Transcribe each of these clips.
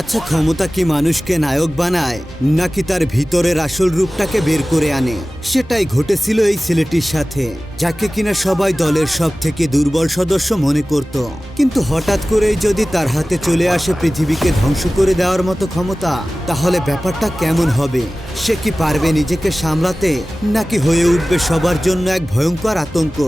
আচ্ছা ক্ষমতা কি মানুষকে নায়ক বানায়, নাকি তার ভিতরের আসল রূপটাকে বের করে আনে? সেটাই ঘটেছিল এই ছেলেটির সাথে, যাকে কিনা সবাই দলের সব থেকে দুর্বল সদস্য মনে করত। কিন্তু হঠাৎ করেই যদি তার হাতে চলে আসে পৃথিবীকে ধ্বংস করে দেওয়ার মতো ক্ষমতা, তাহলে ব্যাপারটা কেমন হবে? সে কি পারবে নিজেকে সামলাতে, নাকি হয়ে উঠবে সবার জন্য এক ভয়ঙ্কর আতঙ্ক?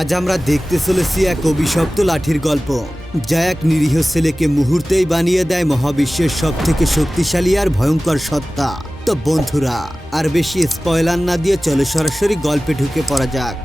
আজ আমরা দেখতে চলেছি এক অভিশপ্ত লাঠির গল্প। যা এক নিরীহ ছেলেকে মুহূর্তেই বানিয়ে দেয় মহাবিশ্বের সব থেকে শক্তিশালী আর ভয়ঙ্কর সত্তা। তো বন্ধুরা, আর বেশি স্পয়লার না দিয়ে চলে সরাসরি গল্পে ঢুকে পড়া যাক।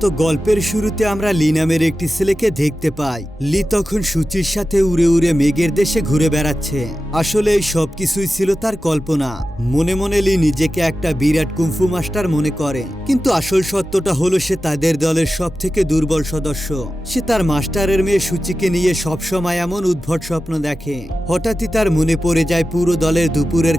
তো গল্পের শুরুতে আমরা লি নামের একটি ছেলেকে দেখতে পাই। লি তখন সূচির সাথে উড়ে উড়ে মেঘের দেশে ঘুরে বেড়াচ্ছে। আসলে এই সব কিছুই ছিল তার কল্পনা। মনে মনে লি নিজেকে একটা বিরাট কুম্ফু মাস্টার মনে করে। কিন্তু আসল সত্যটা হলো সে তাদের দলের সব থেকে দুর্বল সদস্য। সে তার মাস্টারের মেয়ে সূচিকে নিয়ে সবসময় এমন উদ্ভট স্বপ্ন দেখে। হঠাৎই তার মনে পড়ে যায় পুরো দলের দুপুরের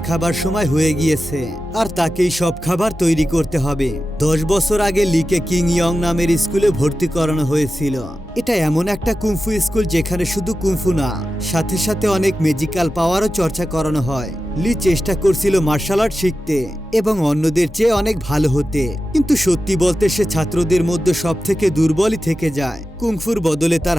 খাবার সময় হয়ে গিয়েছে। আর তাকেই সব খাবার তৈরি করতে হবে। দশ বছর আগে লিকে কিং ইয়ং নামের স্কুলে ভর্তি করানো হয়েছিল। এটা এমন একটা কুমফু স্কুল যেখানে শুধু কুমফু না, সাথে সাথে অনেক মেজিক্যাল পাওয়ারও চর্চা করানো হয়। লি চেষ্টা করছিল মার্শাল আর্ট শিখতে এবং অন্যদের চেয়ে অনেক ভালো হতে। কিন্তু সত্যি বলতে সে ছাত্রদের মধ্যে সব থেকে দুর্বলই থেকে যায়। কুংফুর বদলে তার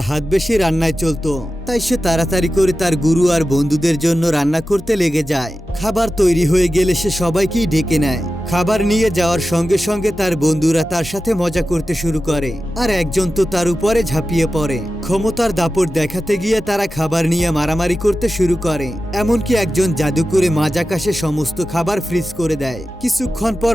হাত বেশি রান্নায় চলতো। তাই সে তাড়াতাড়ি করে তার গুরু আর বন্ধুদের জন্য রান্না করতে লেগে যায়। খাবার তৈরি হয়ে গেলে সে সবাইকেই ডেকে নেয়। খাবার নিয়ে যাওয়ার সঙ্গে সঙ্গে তার বন্ধুরা তার সাথে মজা করতে শুরু করে। আর একজন তো তার উপরে ঝাঁপিয়ে পড়ে। ক্ষমতার দাপট দেখাতে গিয়ে তারা খাবার নিয়ে মারামারি করতে শুরু করে। এমনকি একজন জাদু করে মাঝ আকাশে সমস্ত খাবার ফ্রিজ করে দেয়। কিছুক্ষণ পর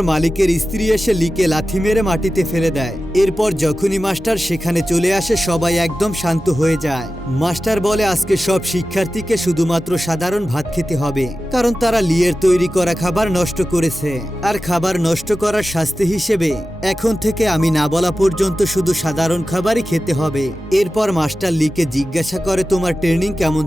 মালিকের স্ত্রী এসে লিকে লাথি মেরে মাটিতে ফেলে দেয়। এরপর যখনই মাস্টার সেখানে চলে আসে, সবাই একদম শান্ত হয়ে যায়। মাস্টার বলে, আজকে সব শিক্ষার্থীকে শুধুমাত্র সাধারণ ভাত খেতে হবে। কারণ তারা লিয়ের তৈরি করা খাবার নষ্ট করেছে। আর খাবার নষ্ট করার শাস্তি হিসেবে এখন থেকে আমি না বলা পর্যন্ত শুধু সাধারণ খাবারই খেতে হবে। এরপর মাস্টার লিকে জিজ্ঞাসা করে, তোমার ট্রেনিং কেমন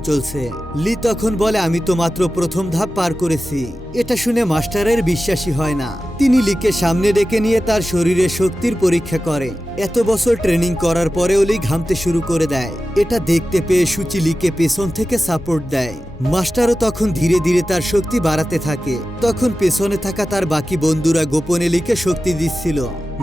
চলছে? লি তখন বলে, আমি তো মাত্র প্রথম ধাপ পার করেছি। এটা শুনে মাস্টারের বিশ্বাসী হয় না। তিনি লিকে সামনে ডেকে নিয়ে তার শরীরে শক্তির পরীক্ষা করে। এত বছর ট্রেনিং করার পরেও লি ঘামতে শুরু করে দেয়। এটা দেখতে পেয়ে সুচি লিকে পেছন থেকে সাপোর্ট দেয়। মাস্টারও তখন ধীরে ধীরে তার শক্তি বাড়াতে থাকে। তখন পেছনে থাকা তার বাকি বন্ধুরা গোপনে লিকে শক্তি দিচ্ছিল।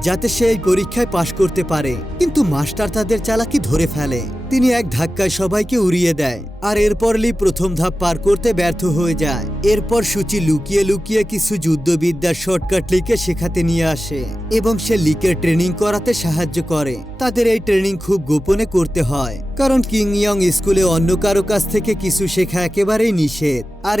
যাতে সে এই পরীক্ষায় পাশ করতে পারে। কিন্তু মাস্টার তাদের চালাকি ধরে ফেলে। তিনি এক ধাক্কায় সবাইকে উড়িয়ে দেয়। আর এরপর লি প্রথম ধাপ পার করতে ব্যর্থ হয়ে যায়। এরপর সূচি লুকিয়ে লুকিয়ে কিছু যুদ্ধবিদ্যার শর্টকাট লিকে শেখাতে নিয়ে আসে। এবং সে লিকের ট্রেনিং করাতে সাহায্য করে। তাদের এই ট্রেনিং খুব গোপনে করতে হয়। কারণ কিং ইয়ং স্কুলে অন্য কারও কাছ থেকে কিছু শেখা একেবারেই নিষেধ। আর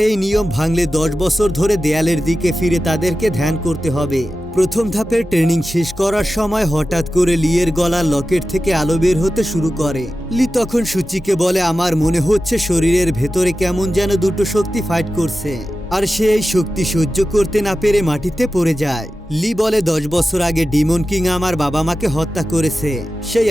এই নিয়ম ভাঙলে দশ বছর ধরে দেয়ালের দিকে ফিরে তাদেরকে ধ্যান করতে হবে। প্রথম ধাপের ট্রেনিং শেষ করার সময় হঠাৎ করে লিয়ের গলা লকেট থেকে আলো বের হতে শুরু করে। লি তখন সূচিকে বলে, আমার মনে হচ্ছে শরীরের ভেতরে কেমন যেন দুটো শক্তি ফাইট করছে। আর সে এই শক্তি সহ্য করতে না পেরে মাটিতে পড়ে যায়। লি বলে, দশ বছর আগে ডিমন কিং আমার বাবা মাকে হত্যা করেছে। সেই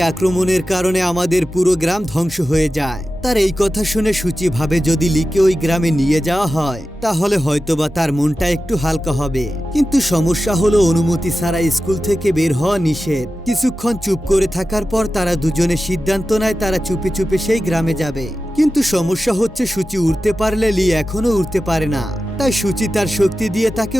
আক্রমণের কারণে আমাদের পুরো গ্রাম ধ্বংস হয়ে যায়। তার এই কথা শুনে সূচি ভাবে যদি লিকে ওই গ্রামে নিয়ে যাওয়া হয়, তাহলে হয়তোবা তার মনটা একটু হালকা হবে। কিন্তু সমস্যা হলো, অনুমতি ছাড়া স্কুল থেকে বের হওয়া নিষেধ। কিছুক্ষণ চুপ করে থাকার পর তারা দুজনে সিদ্ধান্ত নেয়, তারা চুপে চুপে সেই গ্রামে যাবে। কিন্তু সমস্যা হচ্ছে, সূচি উড়তে পারলে লি এখনও উড়তে পারে না। তাই সূচি তার শক্তি দিয়ে তাকে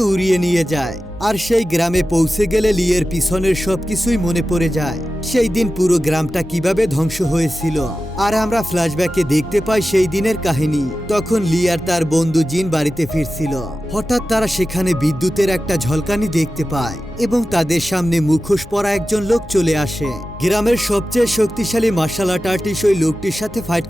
উড়িয়ে নিয়ে যায়। আর সেই গ্রামে পৌঁছে গেলে লিয়ের পিছনের সবকিছুই মনে পড়ে যায়। সেই দিন পুরো গ্রামটা কীভাবে ধ্বংস হয়েছিল। আর আমরা ফ্ল্যাশব্যাকে দেখতে পাই সেই দিনের কাহিনী। তখন লি আর তার বন্ধু জিন বাড়িতে ফিরছিল। হঠাৎ তারা সেখানে বিদ্যুতের একটা ঝলকানি দেখতে পায় এবং তাদের সামনে মুখোশ পরা একজন লোক চলে আসে। গ্রামের সবচেয়ে শক্তিশালী মার্শাল আর্ট আর্টিস্ট ওই লোকটির সাথে ফাইট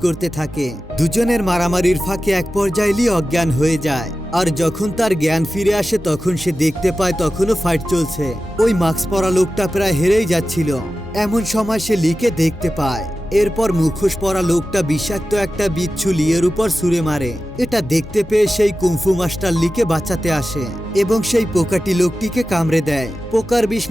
করতে থাকে। দুজনের মারামারির ফাঁকে এক পর্যায়ে লি অজ্ঞান হয়ে যায়। আর যখন তার জ্ঞান ফিরে আসে, তখন সে দেখতে পায় তখনও ফাইট চলছে। ওই মাস্ক পরা লোকটা প্রায় হেরেই যাচ্ছিল। এমন সময় সে লিকে দেখতে পায়। এরপর মুখোশ পরা লোকটা বিষাক্ত একটা বিচ্ছু লিয়ের উপর ছুঁড়ে মারে। এটা দেখতে পেয়ে সেই কুমফু মাস্টার লিকে বাঁচাতে আসে এবং সেই পোকাটি লোকটিকে কামড়ে দেয়। পোকার বিষ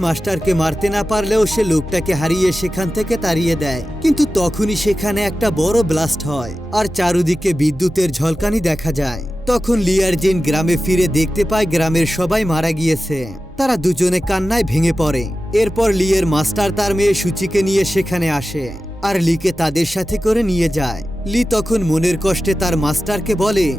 মাস্টারকে মারতে না পারলেও সে লোকটাকে হারিয়ে সেখান থেকে তাড়িয়ে দেয়। কিন্তু তখনই সেখানে একটা বড় ব্লাস্ট হয় আর চারুদিকে বিদ্যুতের ঝলকানি দেখা যায়। তখন লিয়ার জিন গ্রামে ফিরে দেখতে পায় গ্রামের সবাই মারা গিয়েছে। তারা দুজনে কান্নায় ভেঙে পড়ে। এরপর লিয়ের মাস্টার তার মেয়ে সূচিকে নিয়ে সেখানে আসে। আর লিকে তাদের সাথে করে নিয়ে যায়। লি তখন মনের কষ্টে তার মাস্টারকে বলে,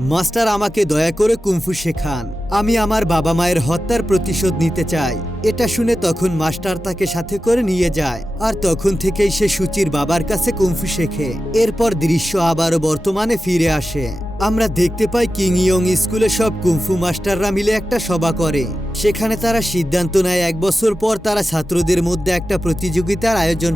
মাস্টার, আমাকে দয়া করে কুমফু শেখান। আমি আমার বাবা মায়ের হত্যার প্রতিশোধ নিতে চাই। এটা শুনে তখন মাস্টার তাকে সাথে করে নিয়ে যায়, আর তখন থেকেই সে সুচির বাবার কাছে কুমফু শেখে। এরপর দৃশ্য আবারও বর্তমানে ফিরে আসে। আমরা দেখতে পাই কিং ইয়ং স্কুলে সব কুমফু মাস্টাররা মিলে একটা সভা করে। সেখানে তারা সিদ্ধান্ত নেয় এক বছর পর তারা ছাত্রদের মধ্যে একটা প্রতিযোগিতার আয়োজন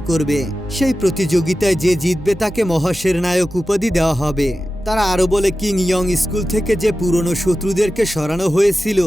করবে। সেই প্রতিযোগিতায় যে জিতবে তাকে মহাশের নায়ক উপাধি দেওয়া হবে। তারা আরও বলে, কিং ইয়ং স্কুল থেকে যে পুরনো শত্রুদেরকে সরানো হয়েছিল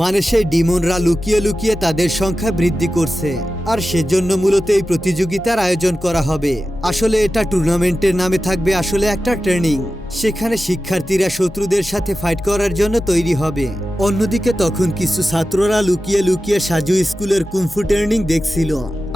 মানে সেই ডিমনরা লুকিয়ে লুকিয়ে তাদের সংখ্যা বৃদ্ধি করছে। আর সেজন্য মূলত এই প্রতিযোগিতার আয়োজন করা হবে। আসলে এটা টুর্নামেন্টের নামে থাকবে আসলে একটা ট্রেনিং। সেখানে শিক্ষার্থীরা শত্রুদের সাথে ফাইট করার জন্য তৈরি হবে। অন্যদিকে তখন কিছু ছাত্ররা লুকিয়ে লুকিয়ে সাজু স্কুলের কুমফু ট্রেনিং দেখছিল।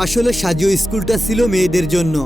আসলে সাজু স্কুলটা ছিল মেয়েদের জন্য,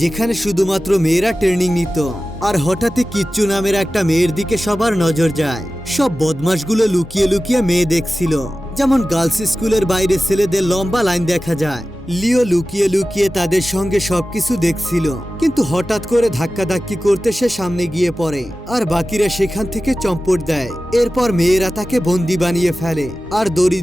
যেখানে শুধুমাত্র মেয়েরা ট্রেনিং নিত। আর হঠাৎই কিচ্ছু নামের একটা মেয়ের দিকে সবার নজর যায়। সব বদমাশগুলো লুকিয়ে লুকিয়ে মেয়ে দেখছিল। যেমন গার্লস স্কুলের বাইরে ছেলেদের লম্বা লাইন দেখা যায়। লিও লুকিয়ে লুকিয়ে তাদের সঙ্গে সবকিছু দেখছিল। কিন্তু হঠাৎ করে ধাক্কাধাক্কি করতে সে সামনে গিয়ে পড়ে। আর বাকিরা সেখান থেকে চম্পট দেয়। এরপর মেয়েরা তাকে বন্দি বানিয়ে ফেলে। আর দড়ি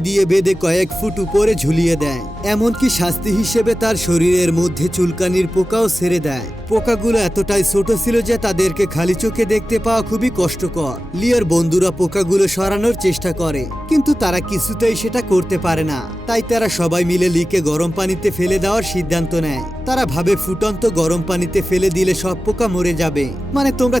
দিয়ে বেঁধে কয়েক ফুট উপরে ঝুলিয়ে দেয়। এমনকি শাস্তি হিসেবে তার শরীরের মধ্যে চুলকানির পোকাও ছেড়ে দেয়। পোকাগুলো এতটাই ছোট ছিল যে তাদেরকে খালি চোখে দেখতে পাওয়া খুবই কষ্টকর। লিওর বন্ধুরা পোকাগুলো সরানোর চেষ্টা করে, কিন্তু তারা কিছুতেই সেটা করতে পারে না। তাই তারা সবাই মিলে লিকে গরম পানিতে ফেলে দেওয়ার সিদ্ধান্ত নেয়। তারা ভাবে ফুটন্ত গরম পানিতে ফেলে দিলে সব পোকা মরে যাবে। মানে তোমরা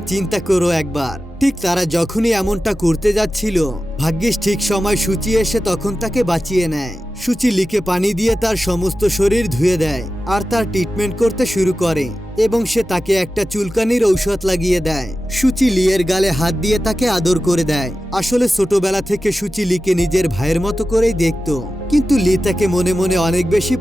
চিন্তা করো একবার। ঠিক তারা যখনই এমনটা করতে যাচ্ছিল, ভাগ্যিস ঠিক সময় সূচি এসে তখন তাকে বাঁচিয়ে নেয়। সূচি লিকে পানি দিয়ে তার সমস্ত শরীর ধুয়ে দেয় আর তার ট্রিটমেন্ট করতে শুরু করে এবং সে তাকে একটা চুলকানির ঔষধ লাগিয়ে দেয়। সুচি লিয়ের গালে হাত দিয়ে তাকে আদর করে দেয়। আসলে ছোটবেলা থেকে সুচি লিকে নিজের ভাইয়ের মতো করেই দেখত, কিন্তু লি তাকে মনে মনে অনেক বেশি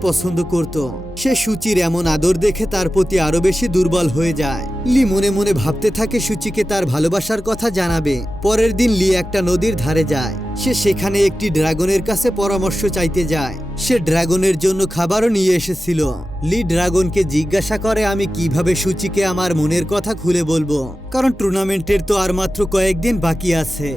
পছন্দ করত। সে সুচির এমন আদর দেখে তার প্রতি আরও বেশি দুর্বল হয়ে যায়। লি মনে মনে ভাবতে থাকে সুচিকে তার ভালোবাসার কথা জানাবে। পরের দিন লি একটা নদীর ধারে যায়। সে সেখানে একটি ড্রাগনের কাছে পরামর্শ চাইতে যায়। সে ড্রাগনের জন্য খাবারও নিয়ে এসেছিল। লি ড্রাগনকে জিজ্ঞাসা করে, আমি কীভাবে সুচিকে আমার মনের কথা খুলে বলব? কারণ টুর্নামেন্টের তো আর মাত্র কয়েকদিন বাকি আছে।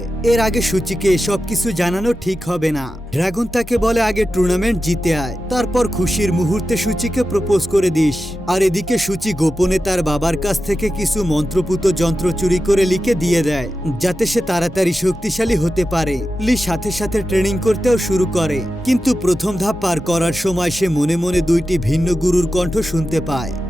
এর আগে সুচিকে এসব কিছু জানানো ঠিক হবে না। ড্রাগন তাকে বলে, আগে টুর্নামেন্ট জিতে আয়। তারপর খুশির মুহূর্তে সুচিকে প্রপোজ করে দিস। আর এদিকে সুচি গোপনে তার বাবার কাছ থেকে কিছু মন্ত্রপুত যন্ত্র চুরি করে লিখে দিয়ে দেয়, যাতে সে তাড়াতাড়ি শক্তিশালী হতে পারে। লি সাথে সাথে ট্রেনিং করতেও শুরু করে। কিন্তু প্রথম ধাপ পার করার সময় সে মনে মনে দুইটি ভিন্ন গুরুর কণ্ঠ শুনতে পায়।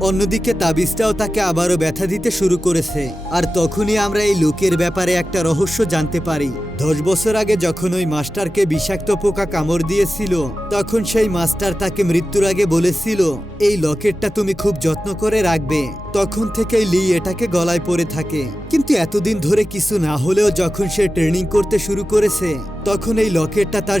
অন্যদিকে তাবিজটাও তাকে আবারও ব্যথা দিতে শুরু করেছে। আর তখনই আমরা এই লোকের ব্যাপারে একটা রহস্য জানতে পারি। দশ বছর আগে যখন ওই মাস্টারকে বিষাক্ত পোকা কামড় দিয়েছিল, তখন সেই মাস্টার তাকে মৃত্যুর আগে বলেছিল, এই লকেটটা তুমি খুব যত্ন করে রাখবে। তখন থেকেই লি এটাকে গলায় পড়ে থাকে। কিন্তু এতদিন ধরে কিছু না হলেও যখন সে ট্রেনিং করতে শুরু করেছে তখন এই লকেটটা তার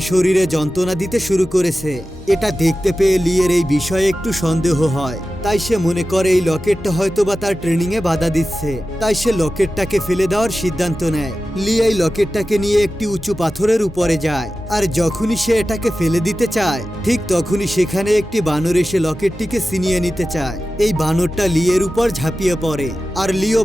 শরীরে যন্ত্রণা দিতে শুরু করেছে। এটা দেখতে পেয়ে লিয়ের এই বিষয়ে একটু সন্দেহ হয়। তাই সে মনে করে এই লকেটটা হয়তো বা তার ট্রেনিং এ বাধা দিচ্ছে। তাই সে লকেটটাকে ফেলে দেওয়ার সিদ্ধান্ত নেয়। লি এই লকেটটাকে নিয়ে একটি উঁচু পাথরের উপরে যায়। আর যখনই সে এটাকে ফেলে দিতে চায়, ঠিক তখনই সেখানে একটি বানর এসে লকেটটিকে ছিনিয়ে নিতে চায়। এই বানরটা লিয়ের উপর ঝাঁপিয়ে পড়ে। আর লিও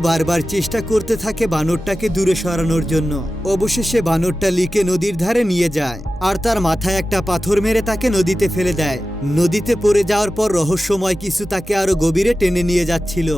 বারবার চেষ্টা করতে থাকে বানরটাকে দূরে সরানোর জন্য। অবশেষে বানরটা লিকে নদীর ধারে নিয়ে যায়। আর তার মাথায় একটা পাথর মেরে তাকে নদীতে ফেলে দেয়। নদীতে পড়ে যাওয়ার পর রহস্যময় কিছু তাকে আরও গভীরে টেনে নিয়ে যাচ্ছিল,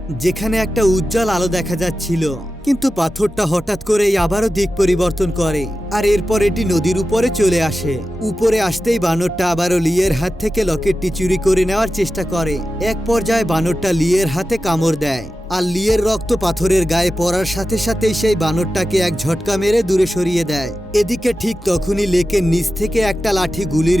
যেখানে একটা উজ্জ্বল আলো দেখা যাচ্ছিল। কিন্তু পাথরটা হঠাৎ করেই আবারও দিক পরিবর্তন করে, আর এরপর এটি নদীর উপরে চলে আসে। উপরে আসতেই বানরটা আবারও লিয়ের হাত থেকে লকেটটি চুরি করে নেওয়ার চেষ্টা করে। এক পর্যায়ে বানরটা লিয়ের হাতে কামড় দেয়, আর লিয়ের রক্ত পাথরের গায়ে পড়ার সাথে সাথেই সেই বানরটাকে এক ঝটকা মেরে দূরে সরিয়ে দেয়। এদিকে ঠিক তখনই লেকের নিচ থেকে একটা লাঠি গুলির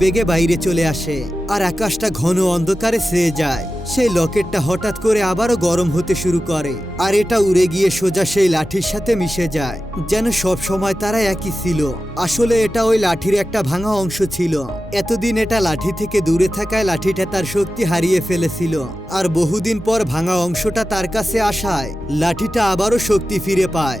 বেগে বাইরে চলে আসে। আর আকাশটা ঘন অন্ধকারে ছেয়ে যায়। সেই লকেটটা হঠাৎ করে আবারও গরম হতে শুরু করে। আর এটা উড়ে গিয়ে সোজা সেই লাঠির সাথে মিশে যায়। যেন সব সময় তারা একই ছিল। আসলে এটা ওই লাঠির একটা ভাঙা অংশ ছিল। এতদিন এটা লাঠি থেকে দূরে থাকায় লাঠিটা তার শক্তি হারিয়ে ফেলেছিল। আর বহুদিন পর ভাঙা অংশটা তার কাছে আসায়, লাঠিটা আবারও শক্তি ফিরে পায়।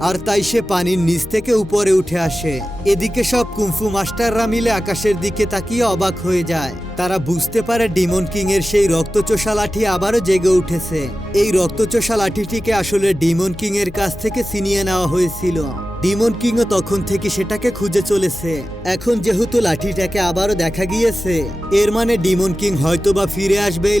আর তাই সে পানির নিচ থেকে উপরে উঠে আসে। এদিকে সব কুমফু মাস্টাররা মিলে আকাশের দিকে তাকিয়ে অবাক হয়ে যায়। তারা বুঝতে পারে ডিমন কিং এর সেই রক্তচোষা লাঠি আবারও জেগে উঠেছে। এই রক্তচোষা লাঠিটিকে আসলে ডিমন কিং এর কাছ থেকে ছিনিয়ে নেওয়া হয়েছিল। ডিমন কিংও তখন থেকে সেটাকে খুঁজে চলেছে। এখন যেহেতু লাঠিটাকে আবারও দেখা গিয়েছে, এর মানে ডিমন কিং হয়তোবা ফিরে আসবে এই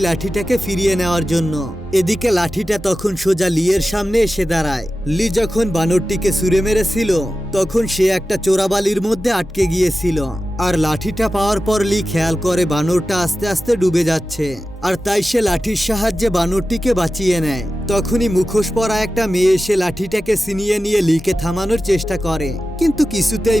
লাঠিটাকে ফিরিয়ে নেওয়ার জন্য। এদিকে লাঠিটা তখন সোজা লিয়ের সামনে এসে দাঁড়ায়। লি যখন বানরটিকে সুরে মেরেছিল, তখন সে একটা চোরাবালির মধ্যে আটকে গিয়েছিল। আর লাঠিটা পাওয়ার পর লি খেয়াল করে বানরটা আস্তে আস্তে ডুবে যাচ্ছে। আর তাই সে লাঠির সাহায্যে বানরটিকে বাঁচিয়ে নেয়। তখনই মুখোশ পরা একটা মেয়ে এসে লাঠিটাকে ছিনিয়ে নিয়ে লিকে থামানোর চেষ্টা করে। কিন্তু কিছুতেই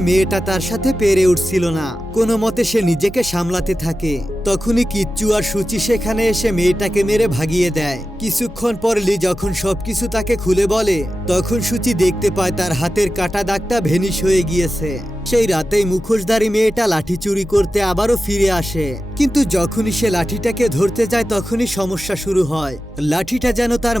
মেয়েটা তার সাথে পেরে উঠছিল না। কোনো মতে সে নিজেকে সামলাতে থাকে। তখনই কিচ্চু আর সুচি সেখানে এসে মেয়েটাকে মেরে ভাগিয়ে দেয়। কিছুক্ষণ পর লি যখন সবকিছু তাকে খুলে বলে, তখন সুচি দেখতে পায় তার হাতের কাটা দাগটা ভেনিশ হয়ে গিয়েছে। সেই রাতেই মুখোশধারী মেয়েটা লাঠি চুরি করতে আবারও ফিরে আসে। কিন্তু যখনই সে লাঠিটাকে ধরতে যায়, তখনই সমস্যা শুরু হয়। লাঠিটা যেন তার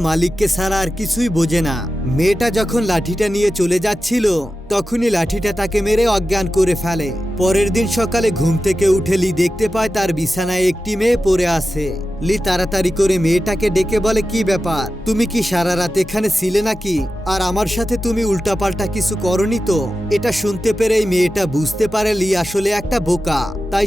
মালিককে ছাড়া আর কিছুই বোঝে না। মেয়েটা যখন লাঠিটা নিয়ে চলে যাচ্ছিল, তখনই লাঠিটা তাকে মেরে অজ্ঞান করে ফেলে। পরের দিন সকালে ঘুম থেকে উঠে লি দেখতে পায় তার বিছানায় একটি মেয়ে পড়ে আছে। লি তাড়াতাড়ি করে মেয়েটাকে ডেকে বলে, কি ব্যাপার? তুমি কি সারা রাত এখানে ছিলে নাকি? আর আমার সাথে তুমি উল্টাপাল্টা কিছু করনি তো? এটা শুনতে পেরে এই মেয়েটা বুঝতে পারে লি আসলে একটা বোকা। তাই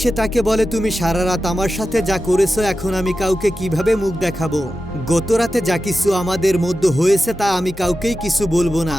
সে তাকে বলে, তুমি সারা রাত আমার সাথে যা করেছ, এখন আমি কাউকে কীভাবে মুখ দেখাবো? গত রাতে যা কিছু আমাদের মধ্যে হয়েছে তা আমি কাউকেই কিছু বলব না।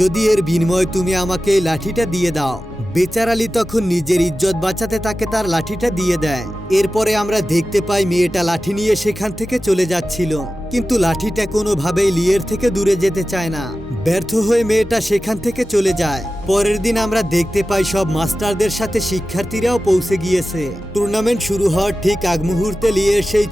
যদি এর বিনিময়ে তুমি আমাকে এই লাঠিটা দিয়ে দাও, বেচার আলী তখন নিজের ইজ্জত বাঁচাতে তাকে তার লাঠিটা দিয়ে দেয়। এরপরে আমরা দেখতে পাই মেয়েটা লাঠি নিয়ে সেখান থেকে চলে যাচ্ছিল। কিন্তু লাঠিটা কোনোভাবেই লিয়ের থেকে দূরে যেতে চায় না। ব্যর্থ হয়ে মেয়েটা সেখান থেকে চলে যায়। পরের দিন আমরা দেখতে পাই সব মাস্টারদের সাথে শিক্ষার্থীরাও পৌঁছে গিয়েছে। টুর্নামেন্ট শুরু হওয়ার ঠিক আগ মুহূর্তে লিয়ের সেই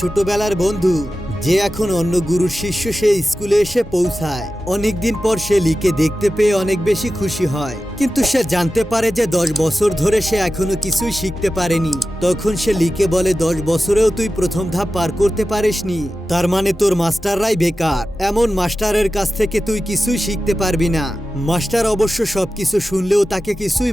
ছোটবেলার বন্ধু, যে এখন অন্য গুরুর শিষ্য সেই স্কুলে এসে পৌঁছায়। অনেকদিন পর সে লিকে দেখতে পেয়ে অনেক বেশি খুশি হয়। কিন্তু সে জানতে পারে যে দশ বছর ধরে সে এখনও কিছুই শিখতে পারেনি। তখন সে লিকে বলে, দশ বছরেও তুই প্রথম ধাপ পার করতে পারিসনি। তার মানে তোর মাস্টাররাই বেকার। এমন মাস্টারের কাছ থেকে তুই কিছুই শিখতে পারবি না। মাস্টার অবশ্য সবকিছু শুনলেও তাকে কিছুই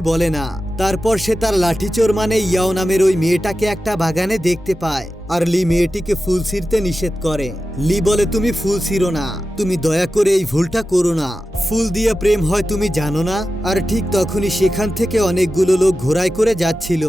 বলে না। তারপর সে তার লাঠিচোর মানে ইয়াও নামের ওই মেয়েটাকে একটা বাগানে দেখতে পায়। আর লি মেয়েটিকে ফুল ছিঁড়তে নিষেধ করে। লি বলে তুমি ফুল ছিল না। তুমি দয়া করে এই ভুলটা করো না। ফুল দিয়ে প্রেম হয় তুমি জানো না? আর ঠিক তখনই সেখান থেকে অনেকগুলো লোক ঘোড়ায় করে যাচ্ছিল।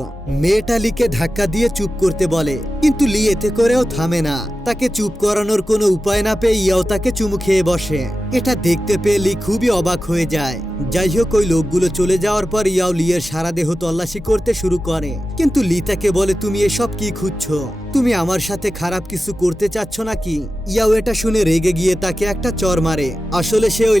মেয়েটা লিকে ধাক্কা দিয়ে চুপ করতে বলে, কিন্তু লি এতে করেও থামে না। তাকে চুপ করানোর কোনো উপায় না পেয়ে ইয়াও তাকে চুমু খেয়ে বসে। এটা দেখতে পেয়ে লি খুবই অবাক হয়ে যায়। যাই হোক, ওই লোকগুলো চলে যাওয়ার পর ইয়াও লিয়ের সারা দেহ তল্লাশি করতে শুরু করে। কিন্তু লি তাকে বলে, তুমি এসব কি খুঁজছো? তুমি আমার সাথে খারাপ কিছু করতে চাচ্ছ নাকি? ইয়াও এটা শুনে রেগে গিয়ে তাকে একটা চর মারে। আসলে সে ওই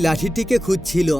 লাঠিটিকে খুঁজছিল।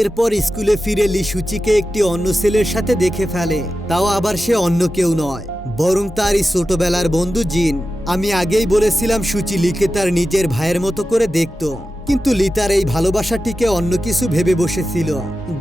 এরপর স্কুলে ফিরে লি সুচিকে একটি অন্য ছেলের সাথে দেখে ফেলে। তাও আবার সে অন্য কেউ নয়, বরং তারই ছোটবেলার বন্ধু জিন। আমি আগেই বলেছিলাম সুচি লিকে তার নিজের ভাইয়ের মতো করে দেখতো, কিন্তু লিতার এই ভালোবাসাটিকে অন্য কিছু ভেবে বসেছিল।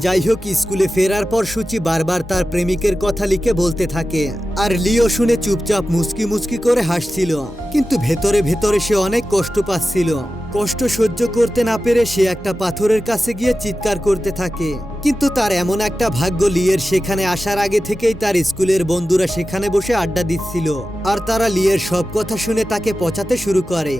যাই হোক, স্কুলে ফেরার পর সূচি বারবার তার প্রেমিকের কথা লিখে বলতে থাকে, আর লিও শুনে চুপচাপ মুচকি মুচকি করে হাসছিল, কিন্তু ভেতরে ভেতরে সে অনেক কষ্ট পাচ্ছিল। কষ্ট সহ্য করতে না পেরে সে একটা পাথরের কাছে গিয়ে চিৎকার করতে থাকে। কিন্তু তার এমন একটা ভাগ্য লিয়ের সেখানে আসার আগে থেকেই তার স্কুলের বন্ধুরা সেখানে বসে আড্ডা দিচ্ছিল। আর তারা লিয়ের সব কথা শুনে তাকে পচাতে শুরু করে।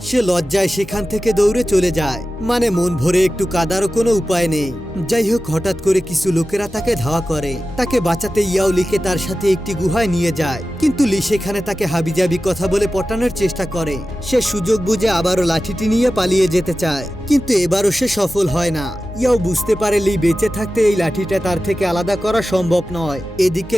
সে লজ্জায় সেখান থেকে দৌড়ে চলে যায়। মানে মন ভরে একটু কাদারও কোনো উপায় নেই। যাই হোক, হঠাৎ করে কিছু লোকেরা তাকে ধাওয়া করে। তাকে বাঁচাতে ইয়াও লিকে তার সাথে একটি গুহায় নিয়ে যায়। কিন্তু লি সেখানে তাকে হাবিজাবি কথা বলে পটানোর চেষ্টা করে। সে সুযোগ বুঝে আবারও লাঠিটি নিয়ে পালিয়ে যেতে চায়। কিন্তু এবারও সে সফল হয় না। ইয়াও বুঝতে পারে লি বেঁচে থাকতে এই লাঠিটা তার থেকে আলাদা করা সম্ভব নয়। এদিকে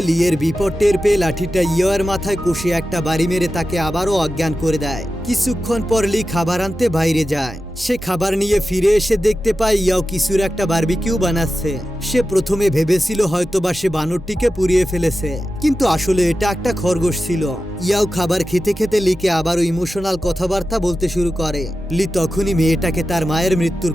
লিয়ের বিপদ টের পেয়ে লাঠিটা ইয়ের মাথায় কষে একটা বাড়ি মেরে তাকে আবারও অজ্ঞান করে দেয়। কিছুক্ষণ পর লি খাবার আনতে বাইরে যায়। সে খাবার নিয়ে ফিরে এসে দেখতে পায় ইয়াও কিছুর একটা বারবিকিউ বানাচ্ছে। সে প্রথমে ভেবেছিল হয়তোবা সে বানরটিকে পুড়িয়ে ফেলেছে, কিন্তু আসলে এটা একটা খরগোশ ছিল। ইয়াও খাবার খেতে খেতে লিকে আবারও ইমোশনাল কথাবার্তা বলতে শুরু করে। লি তখনই মেয়েটাকে তার মায়ের মৃত্যুর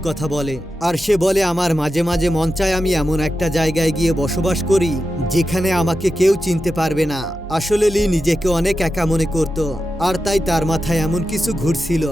কথা বলে, আর সে বলে, আমার মাঝে মাঝে মন চায় আমি এমন একটা জায়গায় গিয়ে বসবাস করি, যেখানে আমাকে কেউ চিনতে পারবে না। আসলে লি নিজেকে অনেক একা মনে করত, আর তাই তার মাথায় এমন কিছু ঘুরছিল।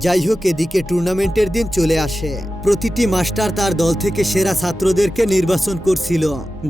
যাই হোক, এদিকে টুর্নামেন্টের দিন চলে আসে। প্রতিটি মাস্টার তার দল থেকে সেরা ছাত্রদেরকে নির্বাচন করছিল,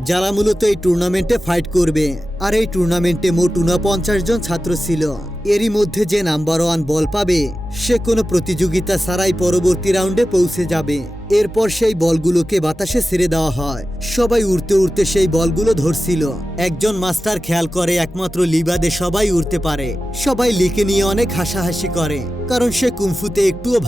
যারা মূলত এই টুর্নামেন্টে ফাইট করবে। আর এই টুর্নামেন্টে মোট উনপঞ্চাশ জন ছাত্র ছিল। এরই মধ্যে যে নাম্বার ওয়ান বল পাবে, সে কোনো প্রতিযোগিতা ছাড়াই পরবর্তী রাউন্ডে পৌঁছে যাবে। এরপর সেই বলগুলোকে বাতাসে ছেড়ে দেওয়া হয়। সবাই উড়তে উড়তে সেই বলগুলো ধরছিল। একজন মাস্টার খেয়াল করে, একমাত্র লিবাদে সবাই উড়তে পারে। সবাই লিখে নিয়ে অনেক হাসাহাসি করে। কারণ সে কুমফুতে একটুও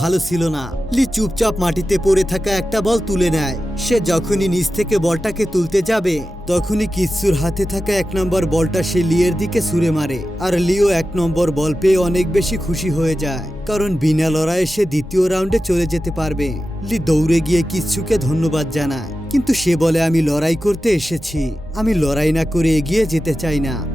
ভালো ছিল না। লি চুপচাপ মাটিতে পড়ে থাকা একটা বল তুলে নেয়। সে যখনই নিচ থেকে বলটাকে তুলতে যাবে, তখনই কিচ্ছুর হাতে থাকা এক নম্বর বলটা সে লিয়ের দিকে ছুঁড়ে মারে। আর লিও এক নম্বর বল পেয়ে অনেক বেশি খুশি হয়ে যায়, কারণ বিনা লড়াইয়ে সে দ্বিতীয় রাউন্ডে চলে যেতে পারবে। লি দৌড়ে গিয়ে কিচ্ছুকে ধন্যবাদ জানায়। কিন্তু সে বলে, আমি লড়াই করতে এসেছি। আমি লড়াই না করে এগিয়ে যেতে চাই না।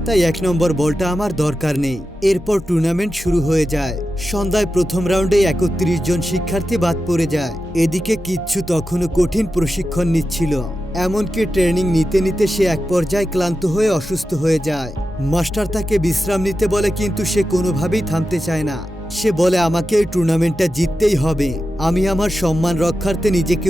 তাই এক নম্বর বলটা আমার দরকার নেই। এরপর টুর্নামেন্ট শুরু হয়ে যায়। সন্ধ্যায় প্রথম রাউন্ডে একত্রিশ জন শিক্ষার্থী বাদ পড়ে যায়। এদিকে কিচ্ছু তখনও কঠিন প্রশিক্ষণ নিচ্ছিল। এমনকি ট্রেনিং নিতে নিতে সে এক পর্যায়ে ক্লান্ত হয়ে অসুস্থ হয়ে যায়। মাস্টার তাকে বিশ্রাম নিতে বলে, কিন্তু সে কোনোভাবেই থামতে চায় না। সে বলে, আমাকে এই টুর্নামেন্টটা জিততেই হবে। আমি আমার সম্মান রক্ষার্থে নিজেকে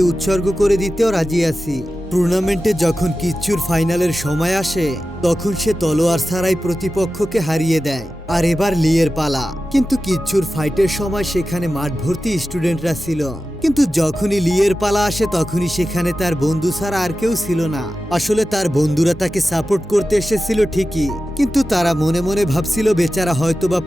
উৎসর্গ করে দিতেও রাজি আছি। টুর্নামেন্টে যখন কিচ্ছুর ফাইনালের সময় আসে তখন সে তলোয়ার ছাড়াই প্রতিপক্ষকে হারিয়ে দেয়, আর এবার লিয়ের পালা। কিন্তু কিচ্ছুর ফাইটের সময় সেখানে মাঠ ভর্তি স্টুডেন্টরা ছিল। কিন্তু যখনই লিয়ের পালা আসে, তখনই সেখানে তার বন্ধু ছাড়া আর কেউ ছিল না। আসলে তার বন্ধুরা তাকে সাপোর্ট করতে এসেছিল ঠিকই, কিন্তু তারা মনে মনে ভাবছিল বেচারা হয়তোবা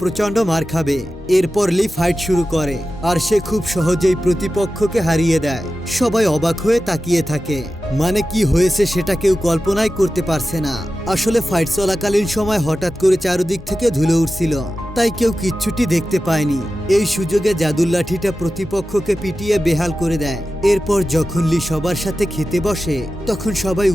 প্রচণ্ড মার খাবে। এরপর লি ফাইট শুরু করে, আর সে খুব সহজেই প্রতিপক্ষকে হারিয়ে দেয়। সবাই অবাক হয়ে তাকিয়ে থাকে। মানে কি হয়েছে সেটা কেউ কল্পনাই করতে পারছে না। আসলে ফাইট চলাকালীন সময় হঠাৎ করে চারদিক থেকে ধুলে উঠছিল তাই কেউ কিচ্ছুটি দেখতে পায়নি। এই সুযোগে জাদুর লাঠিটা প্রতিপক্ষকে পিটিয়ে বেহাল করে দেয়। এরপর যখন লি সবার সাথে খেতে বসে, তখন সবাই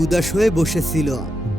উদাস হয়ে বসেছিল।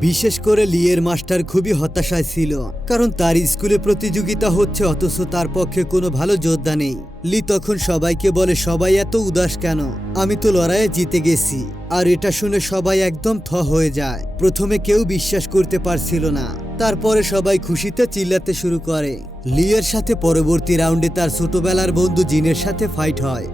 বিশেষ করে লিয়ের মাস্টার খুবই হতাশায় ছিল, কারণ তার স্কুলে প্রতিযোগিতা হচ্ছে, অথচ তার পক্ষে কোনো ভালো যোদ্ধা নেই। লি তখন সবাইকে বলে, সবাই এত উদাস কেন? আমি তো লড়াইয়ে জিতে গেছি। আর এটা শুনে সবাই একদম থ হয়ে যায়। প্রথমে কেউ বিশ্বাস করতে পারছিল না। তারপরে সবাই খুশিতে চিল্লাতে শুরু করে। লিয়ের সাথে পরবর্তী রাউন্ডে তার ছোটবেলার বন্ধু জিনের সাথে ফাইট হয়।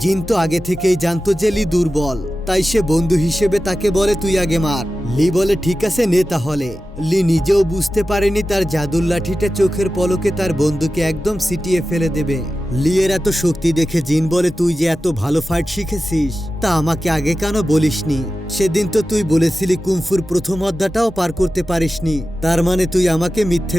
জিন তো আগে থেকেই জানতো যে লি দুর্বল। তাই সে বন্ধু হিসেবে তাকে বলে, তুই আগে মার। লি বলে, ঠিক আছে নে তাহলে লি নিজেও বুঝতে পারেনি তার জাদুর লাঠিটা চোখের পলকে তার বন্ধুকে একদম সিটিয়ে ফেলে দেবে। লিয়ের এত শক্তি দেখে জিন বলে, তুই যে এত ভালো ফাইট শিখেছিস, তা আমাকে আগে কেন বলিসনি? সেদিন তো তুই বলেছিলি কুমফুর প্রথম অধ্যাটাও পার করতে পারিসনি। তার মানে তুই আমাকে মিথ্যে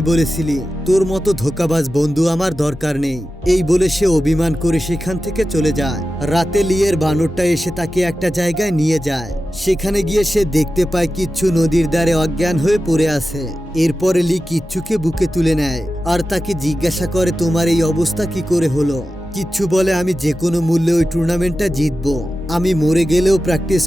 বলেছিলি। তোর মতো ধোকাবাজ বন্ধু আমার দরকার নেই। এই বলে সে অভিমান করে সেখান থেকে চলে যায়। রাতে লিয়ের বানরটা এসে তাকে একটা জায়গায় নিয়ে যায়। সেখানে গিয়ে সে দেখতে পায় কিচ্ছু নদীর দ্বারে অজ্ঞান হয়ে পড়ে আছে। এরপরে লি কিচ্ছুকে বুকে তুলে নেয় আর তাকে জিজ্ঞাসা করে, তোমার এই অবস্থা কি করে হলো? কিচ্ছু বলে, আমি যে কোনো মূল্যে ওই টুর্নামেন্টটা জিতবো। আমি মরে গেলেও প্র্যাকটিস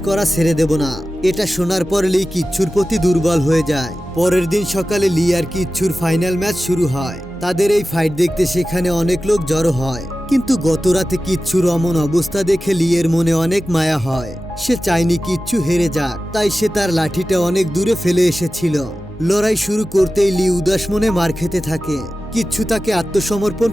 করা ছেড়ে দেব না। এটা শোনার পর লি কিচ্ছুর প্রতি দুর্বল হয়ে যায়। পরের দিন সকালে লি আর কিচ্ছুর ফাইনাল ম্যাচ শুরু হয়। তাদের এই ফাইট দেখতে সেখানে অনেক লোক জড়ো হয়। কিন্তু গত রাতে কিচ্ছুর অমন অবস্থা দেখে লিয়ের মনে অনেক মায়া হয়। সে চায়নি কিচ্ছু হেরে যাক, তাই সে তার লাঠিটা অনেক দূরে ফেলে এসেছিল। লড়াই শুরু করতেই লি উদাস মনে মার খেতে থাকে। কিচ্ছু তাকে আত্মসমর্পণ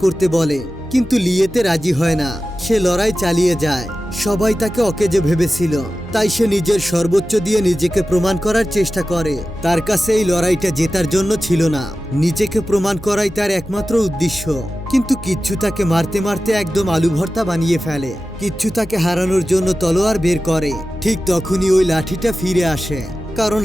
করতে বলে। কিন্তু লিয়েতে রাজি হয় না। সে লড়াই চালিয়ে যায়। সবাই তাকে অকেজে ভেবেছিল। তাই সে নিজের সর্বোচ্চ দিয়ে নিজেকে প্রমাণ করার চেষ্টা করে। তার কাছে এই লড়াইটা জেতার জন্য ছিল না। নিজেকে প্রমাণ করাই তার একমাত্র উদ্দেশ্য। কিন্তু কিচ্ছু তাকে মারতে মারতে একদম আলু ভর্তা বানিয়ে ফেলে। কিচ্ছু তাকে হারানোর জন্য তলোয়ার বের করে। ঠিক তখনই ওই লাঠিটা ফিরে আসে। কারণ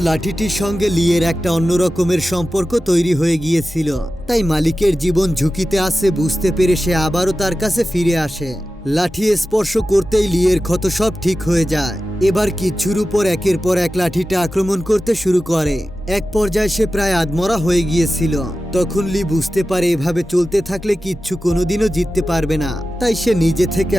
লাঠিটির সঙ্গে লিয়ের একটা অন্য রকমের সম্পর্ক তৈরি হয়ে গিয়েছিল। তাই মালিকের জীবন ঝুঁকিতে আসে বুঝতে পেরে সে আবারও তার কাছে ফিরে আসে। লাঠি স্পর্শ করতেই লিয়ের ক্ষত সব ঠিক হয়ে যায়। এবার কিচ্ছুর উপর একের পর এক লাঠিটা আক্রমণ করতে শুরু করে। এক পর্যায়ে সে প্রায় আদমরা হয়ে গিয়েছিল। তখন লি বুঝতে পারে এভাবে চলতে থাকলে কিচ্ছু কোনোদিনও জিততে পারবে না। তাই সে নিজে থেকে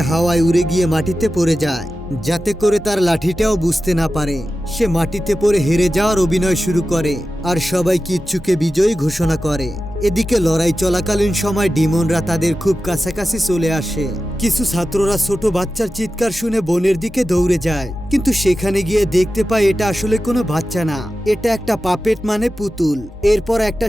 হাওয়ায় উড়ে গিয়ে মাটিতে পড়ে যায়। যাতে করে তার লাঠিটাও বুঝতে না পারে। সে মাটিতে পড়ে হেরে যাওয়ার অভিনয় শুরু করে আর সবাই কিচ্ছুকে বিজয়ী ঘোষণা করে। এদিকে লড়াই চলাকালীন সময় ডিমনরা তাদের খুব কাছাকাছি চলে আসে। কিছু ছাত্ররা ছোট বাচ্চার চিৎকার শুনে বনের দিকে দৌড়ে যায়। কিন্তু সেখানে গিয়ে দেখতে পায় এটা আসলে কোনো বাচ্চা না। এটা একটা পাপেট মানে পুতুল। এরপর একটা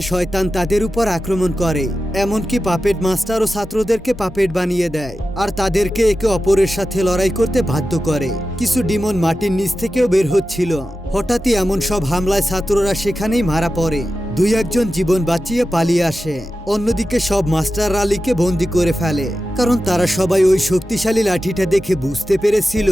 শয়তান তাদের উপর আক্রমণ করে। এমনকি পাপেট মাস্টার ও ছাত্রদেরকে পাপেট বানিয়ে দেয়। আর তাদেরকে একে অপরের সাথে লড়াই করতে বাধ্য করে। কিছু ডিমন মাটির নিচ থেকেও বের হচ্ছিল। হঠাৎই এমন সব হামলায় ছাত্ররা সেখানেই মারা পড়ে। দুই একজন জীবন বাঁচিয়ে পালিয়ে আসে, অন্যদিকে সব মাস্টার আলীকে বন্দি করে ফেলে। কারণ তারা সবাই ওই শক্তিশালী লাঠিটা দেখে বুঝতে পেরেছিল,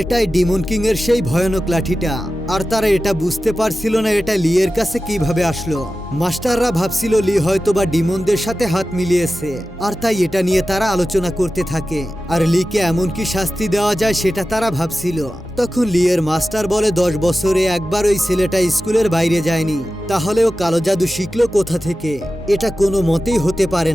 এটাই ডিমন কিং এর সেই ভয়ানক লাঠিটা। আর তারা এটা বুঝতে পারছিল না এটা লিয়ের কাছে কীভাবে আসলো। মাস্টাররা ভাবছিল লি হয়তোবা ডিমনদের সাথে হাত মিলিয়েছে, আর তাই এটা নিয়ে তারা আলোচনা করতে থাকে। আর লিকে এমন কি শাস্তি দেওয়া যায় সেটা তারা ভাবছিল। তখন লিয়ের মাস্টার বলে দশ বছরে একবার ওই ছেলেটা স্কুলের বাইরে যায়নি। তাহলেও কালো জাদু শিখলো কোথা থেকে? এটা কোনো মতেই হতে পারে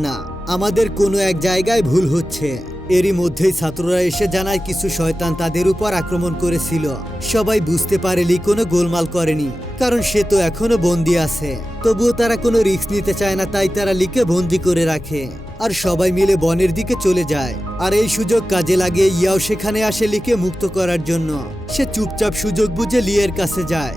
না। আমাদের কোনো এক জায়গায় ভুল হচ্ছে। এরই মধ্যেই ছাত্ররা এসে জানায় কিছু শয়তান তাদের উপর আক্রমণ করেছিল। সবাই বুঝতে পারে লি কোনো গোলমাল করেনি। কারণ সে তো এখনও বন্দি আছে। তবুও তারা কোনো রিস্ক নিতে চায় না, তাই তারা লিকে বন্দি করে রাখে। আর সবাই মিলে বনের দিকে চলে যায়। আর এই সুযোগ কাজে লাগিয়ে ইয়াও সেখানে আসে লিকে মুক্ত করার জন্য। সে চুপচাপ সুযোগ বুঝে লিয়ের কাছে যায়।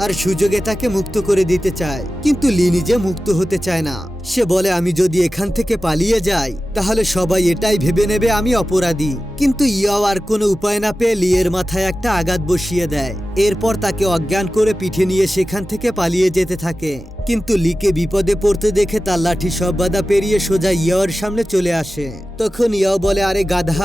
আর সুযোগে তাকে মুক্ত করে দিতে চায়। কিন্তু লি নিজে মুক্ত হতে চায় না। সে বলে, আমি যদি এখান থেকে পালিয়ে যাই, তাহলে সবাই এটাই ভেবে নেবে আমি অপরাধী। কিন্তু ইয়াও আর কোনো উপায় না পেয়ে লিয়ের মাথায় একটা আঘাত বসিয়ে দেয়। এরপর তাকে অজ্ঞান করে পিঠে নিয়ে সেখান থেকে পালিয়ে যেতে থাকে। কিন্তু লিকে বিপদে পড়তে দেখে তার লাঠি সব বাধা পেরিয়ে সোজা ইয়াওর সামনে চলে আসে। তখন ইয়াও বলে, আরে গাধা,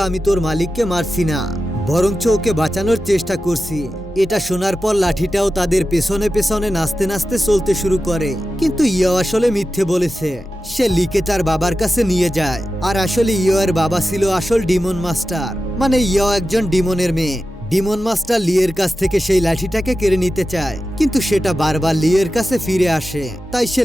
আমি তোর মালিককে মারছি না। বরঞ্চ ওকে বাঁচানোর চেষ্টা করছি। এটা শোনার পর লাঠিটাও তাদের পেছনে পেছনে নাচতে নাচতে চলতে শুরু করে। কিন্তু ইয়ো আসলে মিথ্যে বলেছে। সে লিকে তার বাবার কাছে নিয়ে যায়। আর আসলে ইয়ো এর বাবা ছিল আসল ডিমন মাস্টার। মানে ইয়ো একজন ডিমনের মেয়ে। ডিমন মাস্টার লিয়ের কাছ থেকে সেই লাঠিটাকে কেড়ে নিতে চায়। কিন্তু সেটা বারবার লিয়ের কাছে ফিরে আসে। তাই সে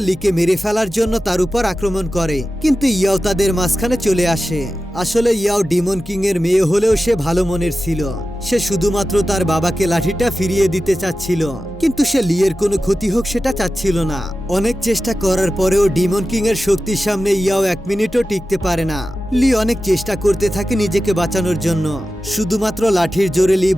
লিকে মেরে ফেলার জন্য তার উপর আক্রমণ করে। কিন্তু ইয়াও তাদের মাঝখানে চলে আসে। আসলে ইয়াও ডিমন কিং এর মেয়ে হলেও সে ভালো মনের ছিল। সে শুধুমাত্র তার বাবাকে লাঠিটা ফিরিয়ে দিতে চাচ্ছিল, কিন্তু সে লিয়ের কোনো ক্ষতি হোক সেটা চাচ্ছিল না। অনেক চেষ্টা করার পরেও ডিমন কিং এর শক্তির সামনে ইয়াও এক মিনিটও টিকতে পারে না। লি অনেক চেষ্টা করতে থাকে নিজেকে বাঁচানোর জন্য। শুধুমাত্র লাঠির জোরে লি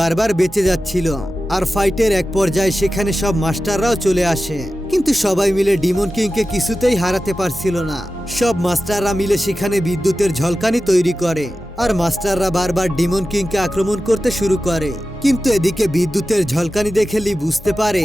বারবার বেঁচে যাচ্ছিল, আর ফাইটের এক পর্যায়ে সেখানে সব মাস্টাররাও চলে আসে। কিন্তু সবাই মিলে ডিমন কিংকে কিছুতেই হারাতে পারছিল না। সব মাস্টাররা মিলে সেখানে বিদ্যুতের ঝলকানি তৈরি করে। আর মাস্টাররা বারবার ডিমন কিংকে আক্রমণ করতে শুরু করে। কিন্তু এদিকে বিদ্যুতের ঝলকানি দেখে লি বুঝতে পারে,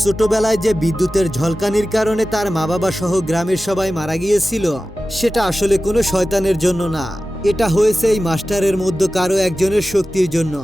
ছোটবেলায় যে বিদ্যুতের ঝলকানির কারণে তার মা বাবা সহ গ্রামের সবাই মারা গিয়েছিল, সেটা আসলে কোনো শয়তানের জন্য না। এটা হয়েছে এই মাস্টারের মধ্যে কারও একজনের শক্তির জন্য।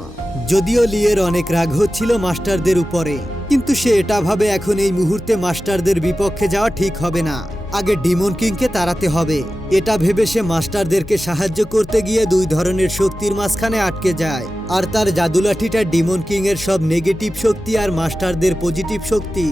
যদিও লিয়ের অনেক রাগ হচ্ছিল মাস্টারদের উপরে, কিন্তু সে এটা ভাবে এখন এই মুহূর্তে মাস্টারদের বিপক্ষে যাওয়া ঠিক হবে না। আগে ডিমন কিংকে তাড়াতে হবে। এটা ভেবে সে মাস্টারদেরকে সাহায্য করতে গিয়ে দুই ধরনের শক্তির মাঝখানে আটকে যায়। আর তার জাদুলাঠিটা ডিমন কিং এর সব নেগেটিভ শক্তি আর মাস্টারদের পজিটিভ শক্তি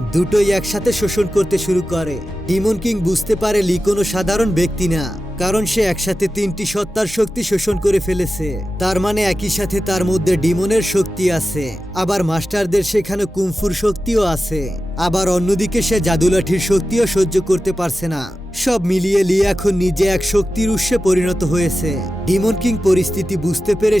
দুটোই একসাথে শোষণ করতে শুরু করে। ডিমন কিং বুঝতে পারে লি কোনো সাধারণ ব্যক্তি না। কারণ সে একসাথে তিনটি সত্তার শক্তি শোষণ করে ফেলেছে। তার মানে একই সাথে তার মধ্যে ডিমনের শক্তি আছে। আবার মাস্টারদের সেখানে কুমফুর শক্তিও আছে। আবার অন্যদিকে সে জাদুলাঠির শক্তিও সহ্য করতে পারছে না। সব মিলিয়ে লি এখন নিজে এক শক্তির উৎসে পরিণত হয়েছে। ডিমন কিং পরিস্থিতি বুঝতে পেরে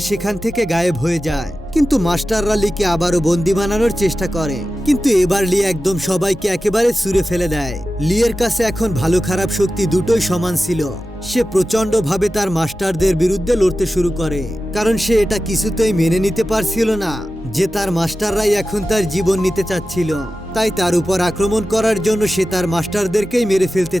সেখান থেকে গায়েব হয়ে যায়। কিন্তু মাস্টাররা লিকে আবারও বন্দি বানানোর চেষ্টা করে। কিন্তু এবার লি একদম সবাইকে একেবারে ছুঁড়ে ফেলে দেয়। লিয়ের কাছে এখন ভালো খারাপ শক্তি দুটোই সমান ছিল। সে প্রচণ্ডভাবে তার মাস্টারদের বিরুদ্ধে লড়তে শুরু করে, কারণ সে এটা কিছুতেই মেনে নিতে পারছিল না যে তার মাস্টাররাই এখন তার জীবন নিতে চাচ্ছিল। তাই তার উপর আক্রমণ করার জন্য সে তার মাস্টারদেরকেই মেরে ফেলতে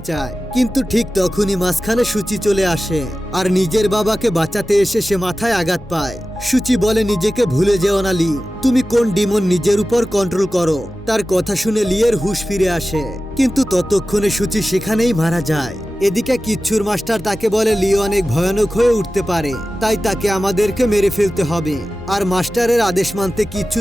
চায়। কিন্তু ঠিক তখনই মাঝখানে সূচি চলে আসে আর নিজের বাবাকে বাঁচাতে এসে সে মাথায় আঘাত পায়। সূচি বলে, নিজেকে ভুলে যেও না, লি। তুমি কোন ডিমন নিজের উপর কন্ট্রোল করো? তার কথা শুনে লিয়ের হুশ ফিরে আসে। কিন্তু ততক্ষণে সূচি সেখানেই মারা যায়। এদিকে কিচ্ছুর মাস্টার তাকে বলে, লিও অনেক ভয়ানক হয়ে উঠতে পারে। তাই তাকে আমাদেরকে মেরে ফেলতে হবে। আর মাস্টারের আদেশ মানতে কিচ্ছু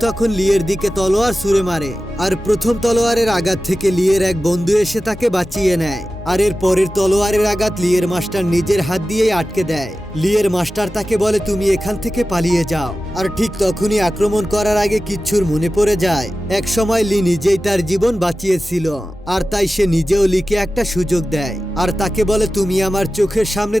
তখন লিয়ের দিকে তলোয়ার সুরে মারে। আর প্রথম তলোয়ারের আঘাত থেকে লিয়ের এক বন্ধু এসে তাকে বাঁচিয়ে নেয়। আর এর পরের তলোয়ারের আঘাত লিয়ের মাস্টার নিজের হাত দিয়েই আটকে দেয়। লিয়ের মাস্টার তাকে বলে, তুমি এখান থেকে পালিয়ে যাও। আর ঠিক তখনই আক্রমণ করার আগে কিচ্ছুর মনে পড়ে যায়, এক সময় লি নিজেই তার জীবন বাঁচিয়েছিল। আর তাই সে নিজেও লিকে একটা সুযোগ দেয়। আর তাকে বলে, তুমি আমার চোখের সামনে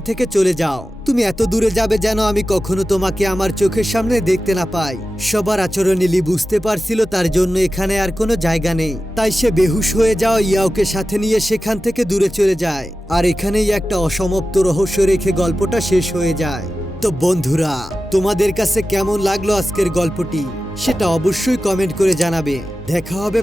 থেকে চলে যাও। তুমি এত দূরে যাবে যেন আমি কখনো তোমাকে আমার চোখের সামনে দেখতে না পাই। সবার আচরণে লি বুঝতে পারছিল তার জন্য এখানে আর কোনো জায়গা নেই। তাই সে বেহুশ হয়ে যাওয়া ইয়াওকে সাথে নিয়ে সেখান থেকে দূরে চলে যায়। আর এখানেই একটা অসমাপ্ত রহস্য রেখে গল্পটা শেষ হয়ে যায়। তো বন্ধুরা, তোমাদের কাছে কেমন লাগল আজকের গল্পটি? সেটা অবশ্যই কমেন্ট করে জানাবে। দেখা হবে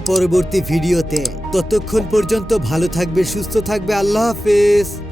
পরবর্তী ভিডিওতে। ততক্ষণ পর্যন্ত ভালো থাকবে, সুস্থ থাকবে। আল্লাহ হাফেজ।